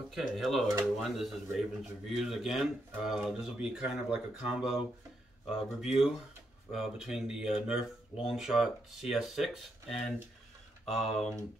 Okay, hello everyone. This is Ravens Reviews again. Uh, this will be kind of like a combo uh, review uh, between the uh, Nerf Longshot CS6 and um,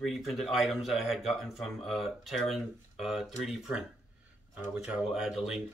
3D printed items that I had gotten from uh, Terin 3D uh, Print, which I will add the link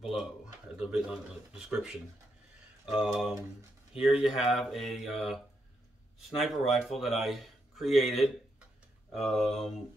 below, a little bit on the description. Um, here you have a sniper rifle that I created. Um,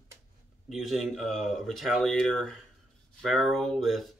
using a retaliator barrel with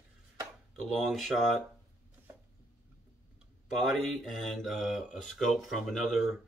the long shot body and uh, a scope from another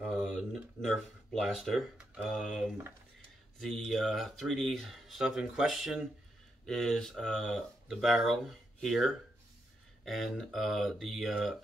uh, Nerf blaster. Um, the uh, 3D stuff in question is uh, the barrel here and uh, the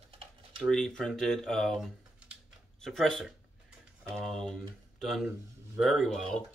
3D uh, printed um, suppressor. Um, done very well.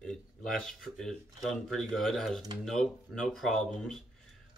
It lasts, it's done pretty good. Has no no problems.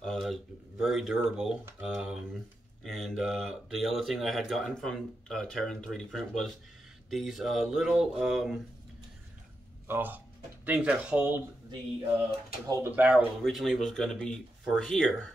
Uh, very durable. Um, and uh, the other thing I had gotten from uh, Terin 3D Print was these uh, little um, oh, things that hold the uh, hold the barrel. Originally, was going to be for here,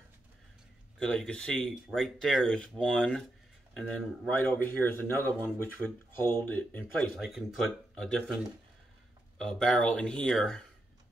because you can see right there is one, and then right over here is another one, which would hold it in place. I can put a different uh, barrel in here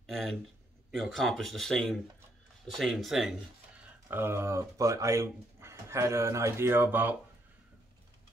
and you know accomplish the same the same thing. Uh, but I had an idea about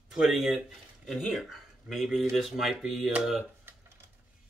putting it in here. Maybe this might be uh,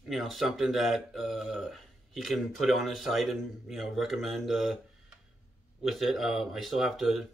you know something that uh, he can put on his site and you know recommend uh, with it. Uh, I still have to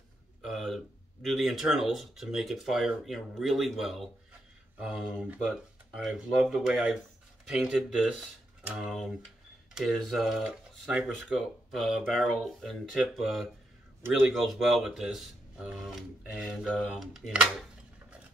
do the internals to make it fire you know really well. Um, but I've loved the way I've painted this. Um, his uh, sniper scope uh, barrel and tip uh, really goes well with this. Um, and, um, you know,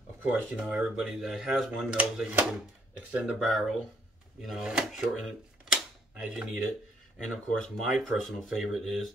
of course, you know, everybody that has one knows that you can extend the barrel, you know, shorten it as you need it. And, of course, my personal favorite is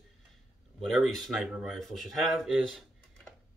what every sniper rifle should have is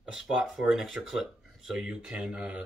a spot for an extra clip. So you can uh,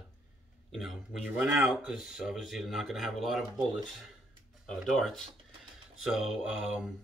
you know, when you run out, because obviously they're not going to have a lot of bullets, uh, darts. So um,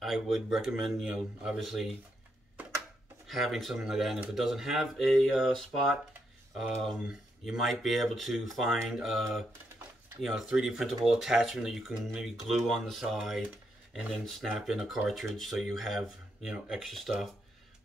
I would recommend, you know, obviously having something like that. And if it doesn't have a uh, spot, um, you might be able to find, uh, you know, a 3D printable attachment that you can maybe glue on the side and then snap in a cartridge so you have, you know, extra stuff.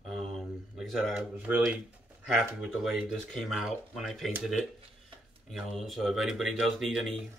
Um, like I said, I was really happy with the way this came out when I painted it. You know, so if anybody does need any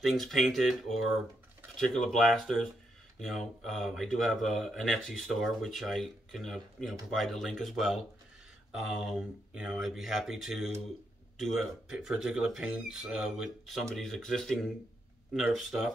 things painted or particular blasters, you know, uh, I do have a, an Etsy store, which I can, uh, you know, provide the link as well. Um, you know, I'd be happy to do a particular paints uh, with somebody's existing Nerf stuff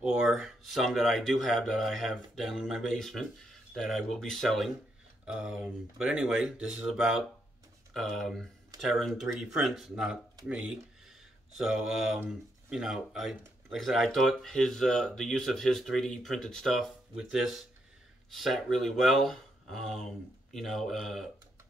or some that I do have that I have down in my basement that I will be selling. Um, but anyway, this is about um, Terin 3D prints, not me. So, um, you know, I like I said, I thought his uh, the use of his 3D printed stuff with this sat really well. Um, you know, uh,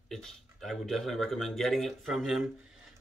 it's I would definitely recommend getting it from him.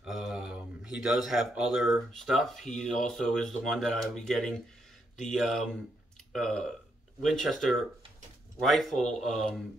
Um, he does have other stuff. He also is the one that I will be getting the um, uh, Winchester rifle um,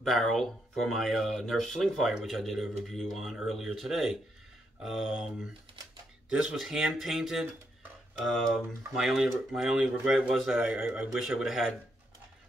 barrel for my uh, Nerf Slingfire, which I did a review on earlier today. Um, this was hand painted. Um, my only my only regret was that I, I, I wish I would have had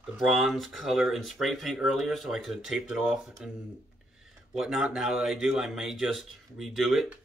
the bronze color and spray paint earlier, so I could have taped it off and whatnot. Now that I do, I may just redo it.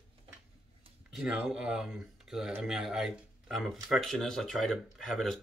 You know, because um, I, I, mean, I, I I'm a perfectionist. I try to have it as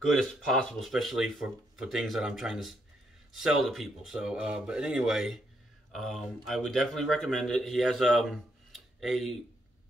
good as possible, especially for for things that I'm trying to sell to people. So, uh, but anyway, um, I would definitely recommend it. He has um, a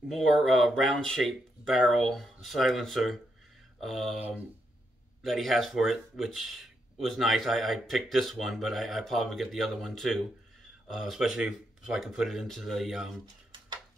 more uh, round shaped barrel silencer um, that he has for it, which was nice. I, I picked this one, but I, I, probably get the other one too, uh, especially so I can put it into the um,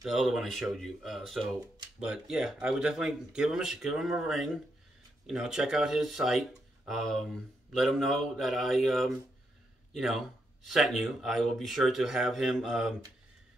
the other one I showed you. Uh, so, but yeah, I would definitely give him a give him a ring. You know, check out his site. Um, let him know that I, um, you know, sent you. I will be sure to have him um,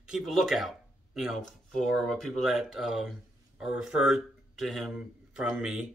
keep a lookout you know, for people that um, are referred to him from me,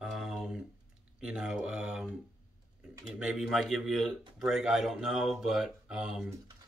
Um, you know, um, maybe he might give you a break. I don't know, but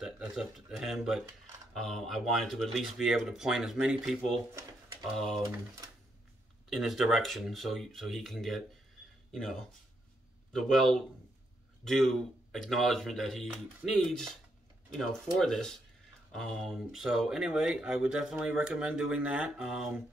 that, that's up to him. But uh, I wanted to at least be able to point as many people in his direction, so so he can get, you know, the well due acknowledgement that he needs, you know, for this. Um, so anyway, I would definitely recommend doing that. Um,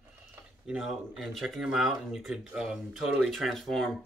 you know, and checking them out, and you could um, totally transform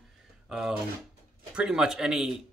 um, pretty much any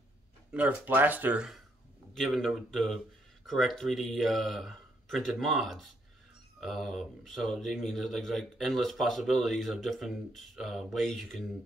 Nerf blaster given the, the correct 3D uh, printed mods. Um, so I mean, there's like endless possibilities of different uh, ways you can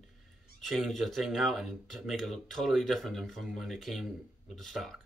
change the thing out and make it look totally different than from when it came with the stock.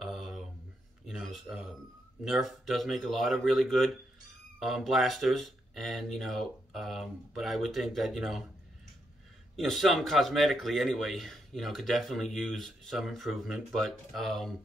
Um, you know, um, Nerf does make a lot of really good um, blasters, and you know, um, but I would think that you know, you know, some cosmetically anyway, you know, could definitely use some improvement, but um,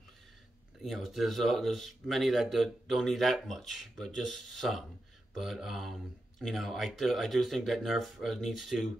you know, there's uh, there's many that don't need that much, but just some. But um, you know, I I do think that Nerf uh, needs to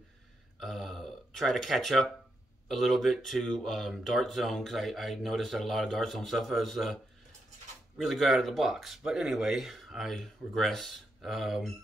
uh, try to catch up a little bit to um, Dart Zone because I, I noticed that a lot of Dart Zone stuff is uh, really good out of the box. But anyway, I regress. Um,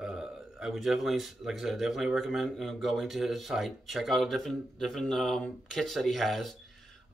uh, I would definitely, like I said, definitely recommend going to his site, check out the different different um, kits that he has.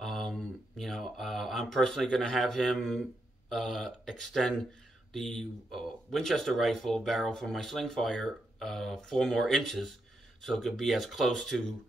Um, you know, uh, I'm personally going to have him uh, extend the uh, Winchester rifle barrel for my Slingfire uh, four more inches so it could be as close to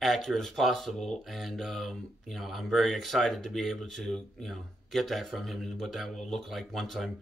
accurate as possible. And um, you know, I'm very excited to be able to you know get that from him and what that will look like once I'm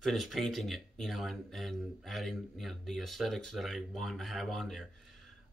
finished painting it. You know, and and adding you know the aesthetics that I want to have on there.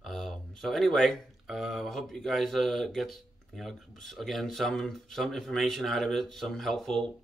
Um, so anyway, uh, I hope you guys uh, get you know again some some information out of it, some helpful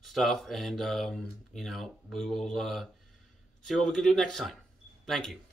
stuff, and um, you know we will uh, see what we can do next time. Thank you.